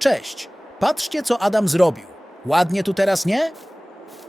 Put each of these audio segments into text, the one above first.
Cześć, patrzcie co Adam zrobił. Ładnie tu teraz, nie?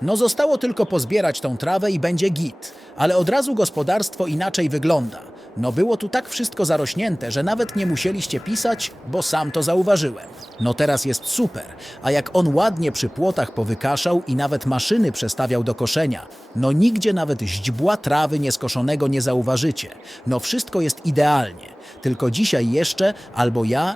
No zostało tylko pozbierać tą trawę i będzie git, ale od razu gospodarstwo inaczej wygląda. No było tu tak wszystko zarośnięte, że nawet nie musieliście pisać, bo sam to zauważyłem. No teraz jest super, a jak on ładnie przy płotach powykaszał i nawet maszyny przestawiał do koszenia, no nigdzie nawet źdźbła trawy nieskoszonego nie zauważycie. No wszystko jest idealnie. Tylko dzisiaj jeszcze albo ja,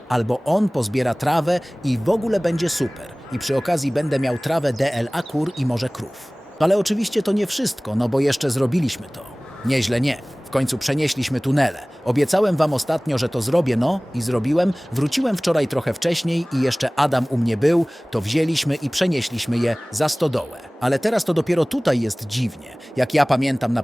albo on pozbiera trawę i w ogóle będzie super. I przy okazji będę miał trawę DLA kur i może krów. Ale oczywiście to nie wszystko, no bo jeszcze zrobiliśmy to. Nieźle nie. Końcu przenieśliśmy tunele. Obiecałem wam ostatnio, że to zrobię, no i zrobiłem. Wróciłem wczoraj trochę wcześniej i jeszcze Adam u mnie był, to wzięliśmy i przenieśliśmy je za stodołę. Ale teraz to dopiero tutaj jest dziwnie. Jak ja pamiętam, na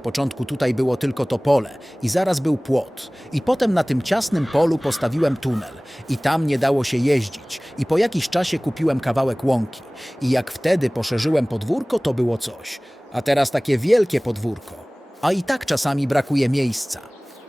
początku tutaj było tylko to pole i zaraz był płot. I potem na tym ciasnym polu postawiłem tunel i tam nie dało się jeździć. I po jakiś czasie kupiłem kawałek łąki. I jak wtedy poszerzyłem podwórko, to było coś. A teraz takie wielkie podwórko a i tak czasami brakuje miejsca.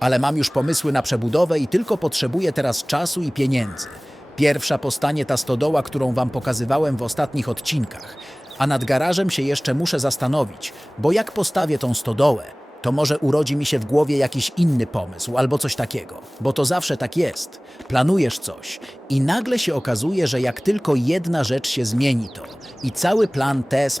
Ale mam już pomysły na przebudowę i tylko potrzebuję teraz czasu i pieniędzy. Pierwsza postanie ta stodoła, którą wam pokazywałem w ostatnich odcinkach. A nad garażem się jeszcze muszę zastanowić, bo jak postawię tą stodołę, to może urodzi mi się w głowie jakiś inny pomysł albo coś takiego, bo to zawsze tak jest. Planujesz coś i nagle się okazuje, że jak tylko jedna rzecz się zmieni, to i cały plan TES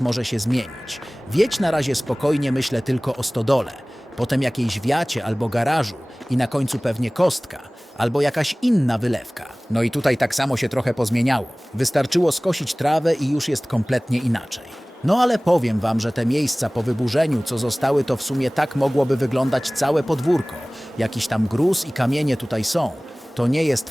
może się zmienić. Wiedź na razie spokojnie, myślę tylko o stodole, potem jakiejś wiacie albo garażu i na końcu pewnie kostka albo jakaś inna wylewka. No i tutaj tak samo się trochę pozmieniało. Wystarczyło skosić trawę i już jest kompletnie inaczej. No ale powiem wam, że te miejsca po wyburzeniu, co zostały, to w sumie tak mogłoby wyglądać całe podwórko. Jakiś tam gruz i kamienie tutaj są. To nie jest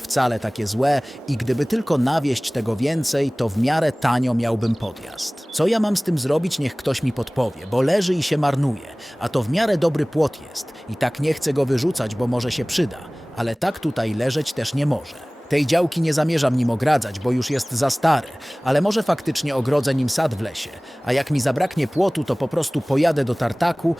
wcale takie złe i gdyby tylko nawieść tego więcej, to w miarę tanio miałbym podjazd. Co ja mam z tym zrobić, niech ktoś mi podpowie, bo leży i się marnuje, a to w miarę dobry płot jest i tak nie chcę go wyrzucać, bo może się przyda, ale tak tutaj leżeć też nie może. Tej działki nie zamierzam nim ogradzać, bo już jest za stary, ale może faktycznie ogrodzę nim sad w lesie. A jak mi zabraknie płotu, to po prostu pojadę do tartaku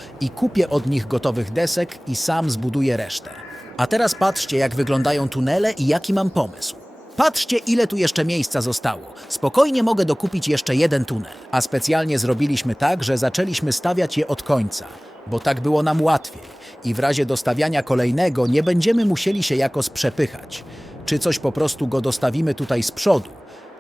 i kupię od nich gotowych desek i sam zbuduję resztę. A teraz patrzcie, jak wyglądają tunele i jaki mam pomysł. Patrzcie, ile tu jeszcze miejsca zostało. Spokojnie mogę dokupić jeszcze jeden tunel. A specjalnie zrobiliśmy tak, że zaczęliśmy stawiać je od końca, bo tak było nam łatwiej. I w razie dostawiania kolejnego nie będziemy musieli się jakoś przepychać. Czy coś po prostu go dostawimy tutaj z przodu.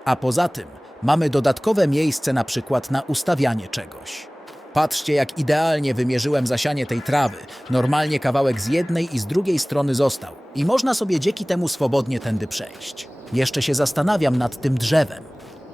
A poza tym mamy dodatkowe miejsce na przykład na ustawianie czegoś. Patrzcie, jak idealnie wymierzyłem zasianie tej trawy. Normalnie kawałek z jednej i z drugiej strony został. I można sobie dzięki temu swobodnie tędy przejść. Jeszcze się zastanawiam nad tym drzewem.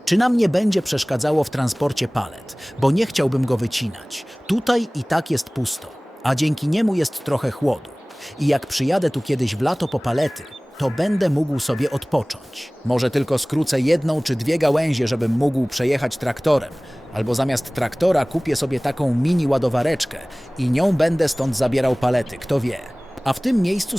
Czy nam nie będzie przeszkadzało w transporcie palet, bo nie chciałbym go wycinać. Tutaj i tak jest pusto, a dzięki niemu jest trochę chłodu. I jak przyjadę tu kiedyś w lato po palety, to będę mógł sobie odpocząć. Może tylko skrócę jedną czy dwie gałęzie, żebym mógł przejechać traktorem, albo zamiast traktora kupię sobie taką mini ładowareczkę i nią będę stąd zabierał palety, kto wie. A w tym miejscu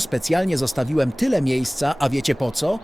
specjalnie zostawiłem tyle miejsca, a wiecie po co?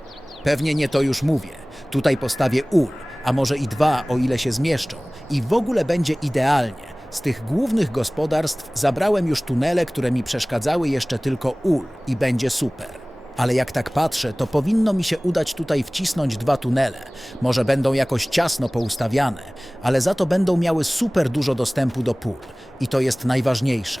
Pewnie nie to już mówię. Tutaj postawię ul, a może i dwa, o ile się zmieszczą. I w ogóle będzie idealnie. Z tych głównych gospodarstw zabrałem już tunele, które mi przeszkadzały jeszcze tylko ul i będzie super. Ale jak tak patrzę, to powinno mi się udać tutaj wcisnąć dwa tunele. Może będą jakoś ciasno poustawiane, ale za to będą miały super dużo dostępu do pól. I to jest najważniejsze.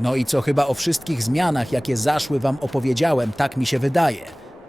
No i co chyba o wszystkich zmianach, jakie zaszły wam opowiedziałem, tak mi się wydaje.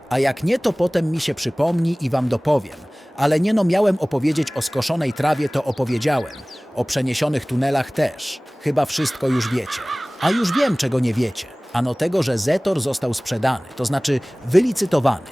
A jak nie, to potem mi się przypomni i wam dopowiem. Ale nie no, miałem opowiedzieć o skoszonej trawie, to opowiedziałem. O przeniesionych tunelach też. Chyba wszystko już wiecie. A już wiem, czego nie wiecie. Ano tego, że Zetor został sprzedany, to znaczy wylicytowany.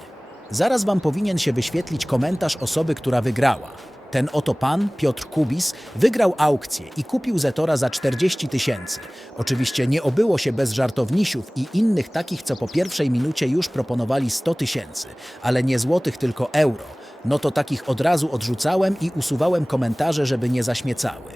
Zaraz wam powinien się wyświetlić komentarz osoby, która wygrała. Ten oto pan, Piotr Kubis, wygrał aukcję i kupił Zetora za 40 tysięcy. Oczywiście nie obyło się bez żartownisiów i innych takich, co po pierwszej minucie już proponowali 100 tysięcy, ale nie złotych, tylko euro. No to takich od razu odrzucałem i usuwałem komentarze, żeby nie zaśmiecały.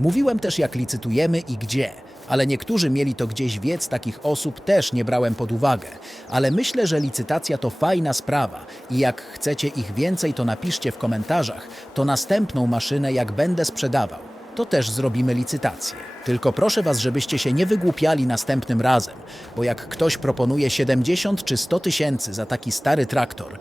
Mówiłem też, jak licytujemy i gdzie, ale niektórzy mieli to gdzieś wiec, takich osób też nie brałem pod uwagę. Ale myślę, że licytacja to fajna sprawa i jak chcecie ich więcej, to napiszcie w komentarzach, to następną maszynę, jak będę sprzedawał, to też zrobimy licytację. Tylko proszę Was, żebyście się nie wygłupiali następnym razem, bo jak ktoś proponuje 70 czy 100 tysięcy za taki stary traktor,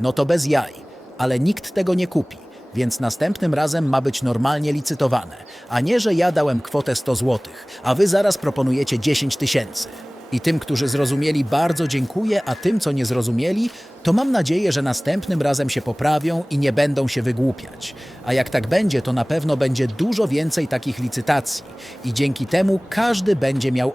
no to bez jaj. ale nikt tego nie kupi, więc następnym razem ma być normalnie licytowane, a nie, że ja dałem kwotę 100 zł, a wy zaraz proponujecie 10 tysięcy. I tym, którzy zrozumieli, bardzo dziękuję, a tym, co nie zrozumieli, to mam nadzieję, że następnym razem się poprawią i nie będą się wygłupiać. A jak tak będzie, to na pewno będzie dużo więcej takich licytacji i dzięki temu każdy będzie miał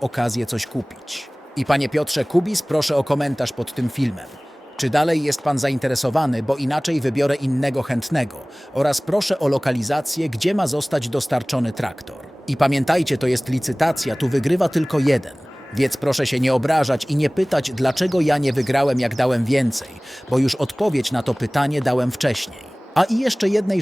okazję coś kupić. I panie Piotrze Kubis, proszę o komentarz pod tym filmem. Czy dalej jest pan zainteresowany, bo inaczej wybiorę innego chętnego? Oraz proszę o lokalizację, gdzie ma zostać dostarczony traktor. I pamiętajcie, to jest licytacja, tu wygrywa tylko jeden. Więc proszę się nie obrażać i nie pytać, dlaczego ja nie wygrałem, jak dałem więcej, bo już odpowiedź na to pytanie dałem wcześniej. A i jeszcze jednej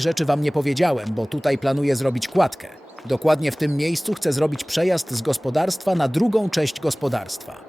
rzeczy wam nie powiedziałem, bo tutaj planuję zrobić kładkę. Dokładnie w tym miejscu chcę zrobić przejazd z gospodarstwa na drugą część gospodarstwa.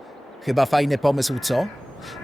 Chyba fajny pomysł, co?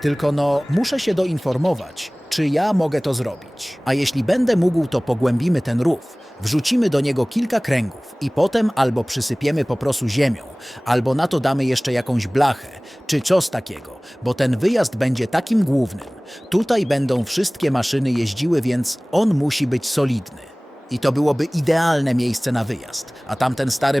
Tylko no, muszę się doinformować, czy ja mogę to zrobić. A jeśli będę mógł, to pogłębimy ten rów, wrzucimy do niego kilka kręgów i potem albo przysypiemy po prostu ziemią, albo na to damy jeszcze jakąś blachę, czy coś takiego, bo ten wyjazd będzie takim głównym. Tutaj będą wszystkie maszyny jeździły, więc on musi być solidny. I to byłoby idealne miejsce na wyjazd, a tamten stary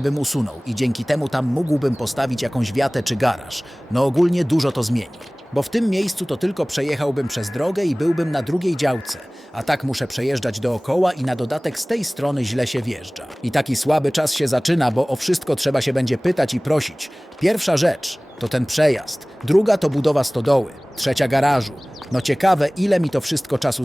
bym usunął i dzięki temu tam mógłbym postawić jakąś wiatę czy garaż. No ogólnie dużo to zmieni. Bo w tym miejscu to tylko przejechałbym przez drogę i byłbym na drugiej działce, a tak muszę przejeżdżać dookoła i na dodatek z tej strony źle się wjeżdża. I taki słaby czas się zaczyna, bo o wszystko trzeba się będzie pytać i prosić. Pierwsza rzecz to ten przejazd, druga to budowa stodoły, trzecia garażu. No ciekawe, ile mi to wszystko czasu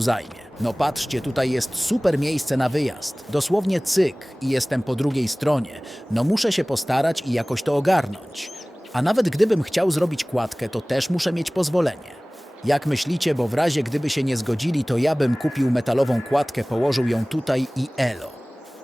zajmie. No patrzcie, tutaj jest super miejsce na wyjazd. Dosłownie cyk i jestem po drugiej stronie. No muszę się postarać i jakoś to ogarnąć. A nawet gdybym chciał zrobić kładkę, to też muszę mieć pozwolenie. Jak myślicie, bo w razie gdyby się nie zgodzili, to ja bym kupił metalową kładkę, położył ją tutaj i elo.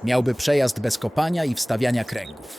Miałby przejazd bez kopania i wstawiania kręgów.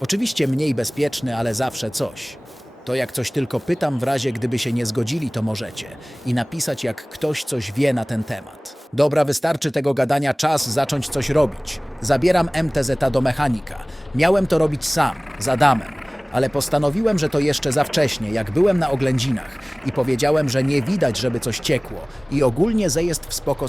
Oczywiście mniej bezpieczny, ale zawsze coś. To jak coś tylko pytam, w razie gdyby się nie zgodzili, to możecie. I napisać, jak ktoś coś wie na ten temat. Dobra, wystarczy tego gadania, czas zacząć coś robić. Zabieram MTZ do mechanika. Miałem to robić sam, z Adamem. Ale postanowiłem, że to jeszcze za wcześnie, jak byłem na oględzinach i powiedziałem, że nie widać, żeby coś ciekło i ogólnie ze jest w spoko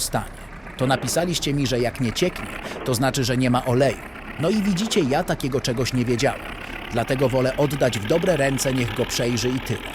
stanie. To napisaliście mi, że jak nie cieknie, to znaczy, że nie ma oleju. No i widzicie, ja takiego czegoś nie wiedziałem. Dlatego wolę oddać w dobre ręce, niech go przejrzy i tyle.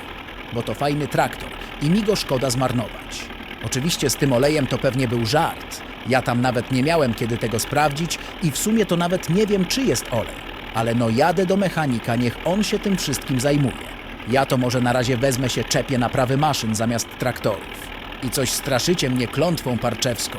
Bo to fajny traktor i mi go szkoda zmarnować. Oczywiście z tym olejem to pewnie był żart. Ja tam nawet nie miałem kiedy tego sprawdzić i w sumie to nawet nie wiem, czy jest olej. Ale no jadę do mechanika, niech on się tym wszystkim zajmuje. Ja to może na razie wezmę się czepię naprawy maszyn zamiast traktorów. I coś straszycie mnie klątwą parczewską.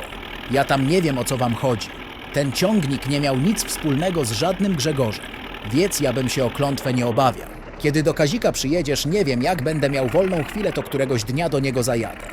Ja tam nie wiem o co wam chodzi. Ten ciągnik nie miał nic wspólnego z żadnym Grzegorzem. Wiedz, ja bym się o klątwę nie obawiał. Kiedy do Kazika przyjedziesz, nie wiem jak będę miał wolną chwilę, to któregoś dnia do niego zajadę.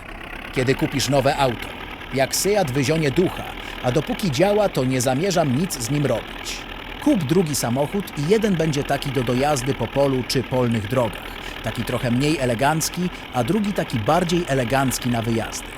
Kiedy kupisz nowe auto. Jak Seat wyzionie ducha, a dopóki działa, to nie zamierzam nic z nim robić. Kup drugi samochód i jeden będzie taki do dojazdy po polu czy polnych drogach. Taki trochę mniej elegancki, a drugi taki bardziej elegancki na wyjazdy.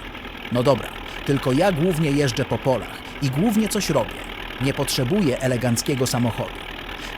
No dobra, tylko ja głównie jeżdżę po polach i głównie coś robię. Nie potrzebuję eleganckiego samochodu.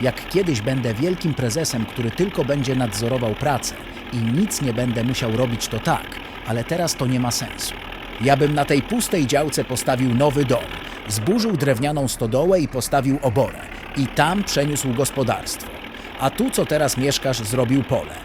Jak kiedyś będę wielkim prezesem, który tylko będzie nadzorował pracę i nic nie będę musiał robić, to tak, ale teraz to nie ma sensu. Ja bym na tej pustej działce postawił nowy dom, zburzył drewnianą stodołę i postawił oborę i tam przeniósł gospodarstwo. A tu, co teraz mieszkasz, zrobił pole.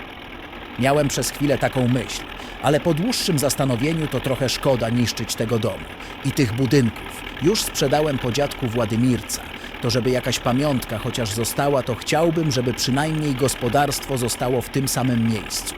Miałem przez chwilę taką myśl, ale po dłuższym zastanowieniu to trochę szkoda niszczyć tego domu i tych budynków. Już sprzedałem po dziadku Władymirca. To żeby jakaś pamiątka chociaż została, to chciałbym, żeby przynajmniej gospodarstwo zostało w tym samym miejscu.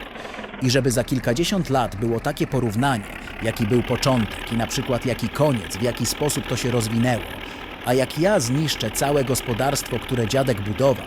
I żeby za kilkadziesiąt lat było takie porównanie, jaki był początek i na przykład jaki koniec, w jaki sposób to się rozwinęło. A jak ja zniszczę całe gospodarstwo, które dziadek budował,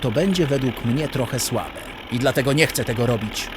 to będzie według mnie trochę słabe. I dlatego nie chcę tego robić.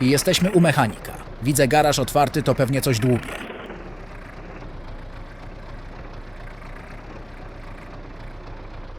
I jesteśmy u mechanika. Widzę garaż otwarty, to pewnie coś dłubie.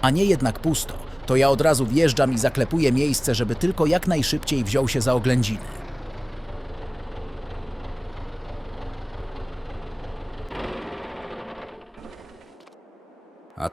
A nie jednak pusto. To ja od razu wjeżdżam i zaklepuję miejsce, żeby tylko jak najszybciej wziął się za oględziny.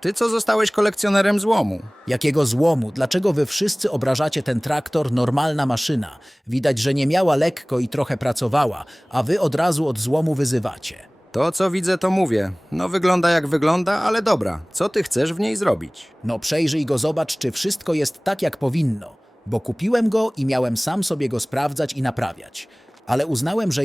Ty co zostałeś kolekcjonerem złomu? Jakiego złomu? Dlaczego wy wszyscy obrażacie ten traktor? Normalna maszyna. Widać, że nie miała lekko i trochę pracowała, a wy od razu od złomu wyzywacie. To co widzę, to mówię. No wygląda jak wygląda, ale dobra. Co ty chcesz w niej zrobić? No przejrzyj go, zobacz, czy wszystko jest tak, jak powinno. Bo kupiłem go i miałem sam sobie go sprawdzać i naprawiać. Ale uznałem, że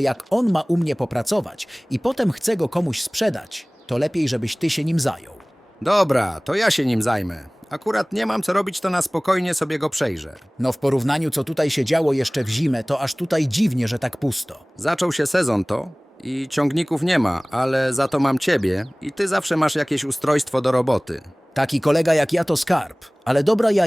jak on ma u mnie popracować i potem chcę go komuś sprzedać, to lepiej, żebyś ty się nim zajął. Dobra, to ja się nim zajmę. Akurat nie mam co robić, to na spokojnie sobie go przejrzę. No w porównaniu, co tutaj się działo jeszcze w zimę, to aż tutaj dziwnie, że tak pusto. Zaczął się sezon to i ciągników nie ma, ale za to mam ciebie i ty zawsze masz jakieś ustrojstwo do roboty. Taki kolega jak ja to skarb. Ale dobra, ja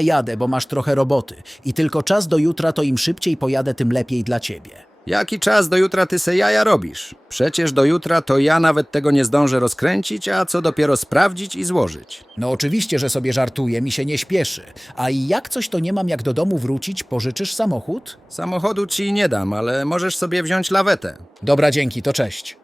jadę, bo masz trochę roboty. I tylko czas do jutra, to im szybciej pojadę, tym lepiej dla ciebie. Jaki czas do jutra ty se jaja robisz? Przecież do jutra to ja nawet tego nie zdążę rozkręcić, a co dopiero sprawdzić i złożyć. No oczywiście, że sobie żartuję, mi się nie śpieszy. A i jak coś to nie mam jak do domu wrócić, pożyczysz samochód? Samochodu ci nie dam, ale możesz sobie wziąć lawetę. Dobra, dzięki, to cześć.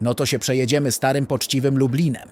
No to się przejedziemy starym, poczciwym Lublinem.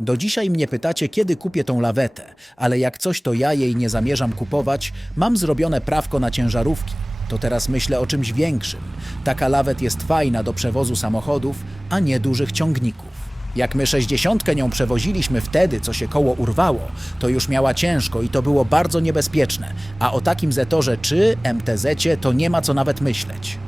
Do dzisiaj mnie pytacie, kiedy kupię tą lawetę, ale jak coś to ja jej nie zamierzam kupować, mam zrobione prawko na ciężarówki. To teraz myślę o czymś większym. Taka lawet jest fajna do przewozu samochodów, a nie dużych ciągników. Jak my sześćdziesiątkę nią przewoziliśmy wtedy, co się koło urwało, to już miała ciężko i to było bardzo niebezpieczne, a o takim Zetorze czy MTZ-cie to nie ma co nawet myśleć.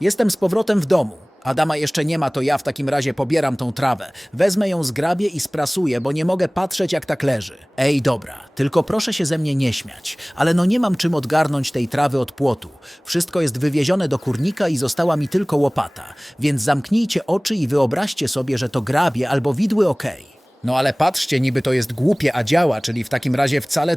Jestem z powrotem w domu. Adama jeszcze nie ma, to ja w takim razie pobieram tą trawę. Wezmę ją z grabie i sprasuję, bo nie mogę patrzeć jak tak leży. Ej, dobra, tylko proszę się ze mnie nie śmiać. Ale no nie mam czym odgarnąć tej trawy od płotu. Wszystko jest wywiezione do kurnika i została mi tylko łopata. Więc zamknijcie oczy i wyobraźcie sobie, że to grabie albo widły okej. No ale patrzcie, niby to jest głupie, a działa, czyli w takim razie wcale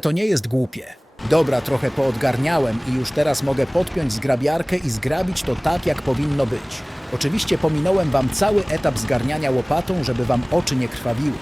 to nie jest głupie. Dobra, trochę poodgarniałem i już teraz mogę podpiąć zgrabiarkę i zgrabić to tak, jak powinno być. Oczywiście pominąłem wam cały etap zgarniania łopatą, żeby wam oczy nie krwawiły.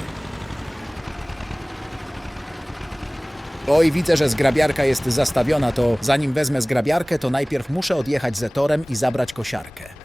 Oj, widzę, że zgrabiarka jest zastawiona, to zanim wezmę zgrabiarkę, to najpierw muszę odjechać zetorem i zabrać kosiarkę.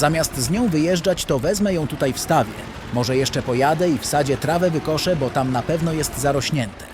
Zamiast z nią wyjeżdżać, to wezmę ją tutaj wstawię. Może jeszcze pojadę i w sadzie trawę wykoszę, bo tam na pewno jest zarośnięte.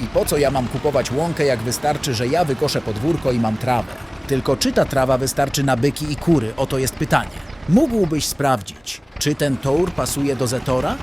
I po co ja mam kupować łąkę, jak wystarczy, że ja wykoszę podwórko i mam trawę? Tylko czy ta trawa wystarczy na byki i kury? Oto jest pytanie. Mógłbyś sprawdzić, czy ten tour pasuje do Zetora?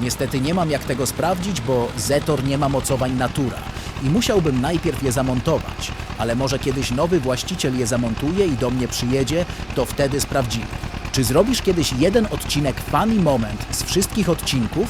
Niestety nie mam jak tego sprawdzić, bo Zetor nie ma mocowań Natura i musiałbym najpierw je zamontować, ale może kiedyś nowy właściciel je zamontuje i do mnie przyjedzie, to wtedy sprawdzimy. Czy zrobisz kiedyś jeden odcinek Funny Moment z wszystkich odcinków?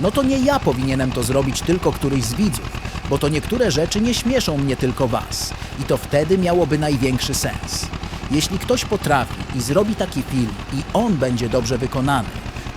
No to nie ja powinienem to zrobić, tylko któryś z widzów, bo to niektóre rzeczy nie śmieszą mnie tylko was. I to wtedy miałoby największy sens. Jeśli ktoś potrafi i zrobi taki film i on będzie dobrze wykonany,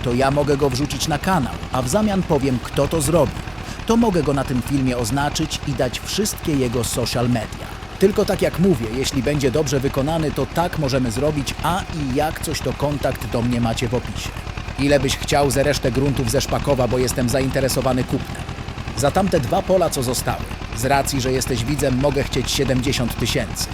to ja mogę go wrzucić na kanał, a w zamian powiem, kto to zrobił. To mogę go na tym filmie oznaczyć i dać wszystkie jego social media. Tylko tak jak mówię, jeśli będzie dobrze wykonany, to tak możemy zrobić, a i jak coś to kontakt do mnie macie w opisie. Ile byś chciał za resztę gruntów ze Szpakowa, bo jestem zainteresowany kupnem. Za tamte dwa pola, co zostały. Z racji, że jesteś widzem, mogę chcieć 70 tysięcy.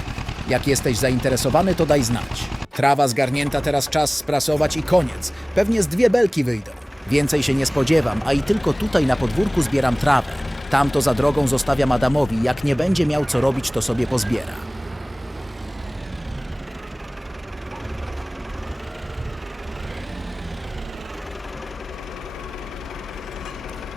Jak jesteś zainteresowany, to daj znać. Trawa zgarnięta, teraz czas sprasować i koniec. Pewnie z dwie belki wyjdą. Więcej się nie spodziewam, a i tylko tutaj na podwórku zbieram trawę. Tam to za drogą zostawiam Adamowi. Jak nie będzie miał co robić, to sobie pozbiera.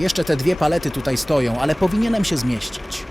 Jeszcze te dwie palety tutaj stoją, ale powinienem się zmieścić.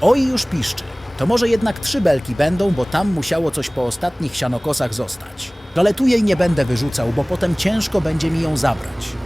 Oj, już piszczy. To może jednak trzy belki będą, bo tam musiało coś po ostatnich sianokosach zostać. Ale tu jej nie będę wyrzucał, bo potem ciężko będzie mi ją zabrać.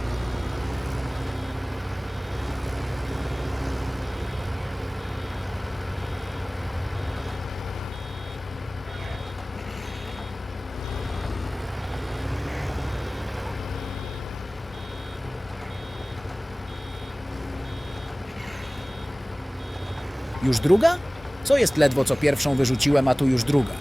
Już druga? Co jest ledwo co pierwszą wyrzuciłem, a tu już druga?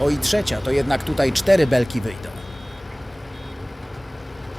O i trzecia, to jednak tutaj cztery belki wyjdą.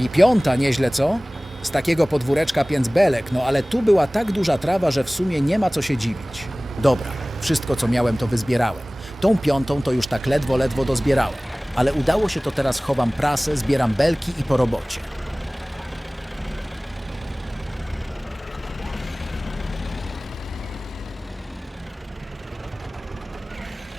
I piąta, nieźle co? Z takiego podwóreczka pięć belek, no ale tu była tak duża trawa, że w sumie nie ma co się dziwić. Dobra, wszystko co miałem to wyzbierałem. Tą piątą to już tak ledwo, ledwo dozbierałem. Ale udało się to teraz chowam prasę, zbieram belki i po robocie.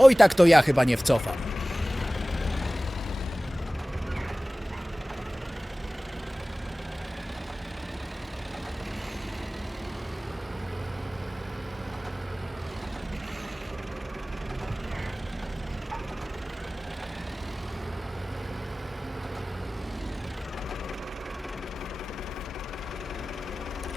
Oj, tak to ja chyba nie wcofam.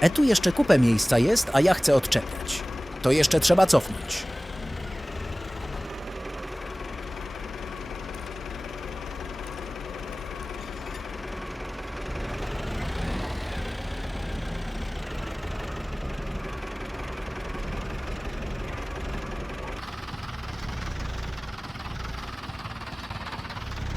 E tu jeszcze kupę miejsca jest, a ja chcę odczepiać. To jeszcze trzeba cofnąć.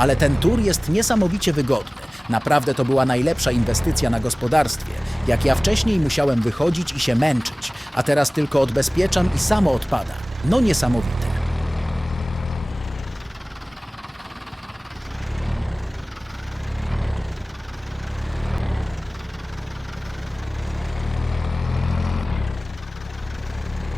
Ale ten tur jest niesamowicie wygodny. Naprawdę to była najlepsza inwestycja na gospodarstwie. Jak ja wcześniej musiałem wychodzić i się męczyć, a teraz tylko odbezpieczam i samo odpada. No niesamowite.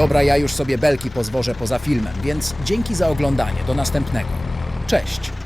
Dobra, ja już sobie belki pozwożę poza filmem, więc dzięki za oglądanie. Do następnego. Cześć!